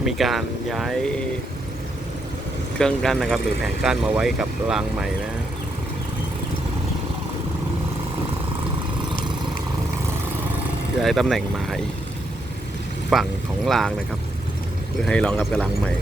็มีการย้ายเครื่องกั้นนะครับ หรือแผงกั้นมาไว้กับรางใหม่นะย้ายตำแหน่งมาอีกฝั่งของรางนะครับ เพื่อให้รองรับกำลัางใหม่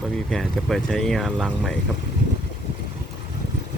ก็มีแผนจะเปิดใช้งานรางใหม่ครับ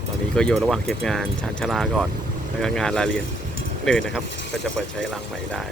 ตอนนี้ก็อยู่ระหว่างเก็บงานชานชาลาก่อน แล้วก็งานรายละเอียดอื่นนะครับ ก็จะเปิดใช้รางใหม่ได้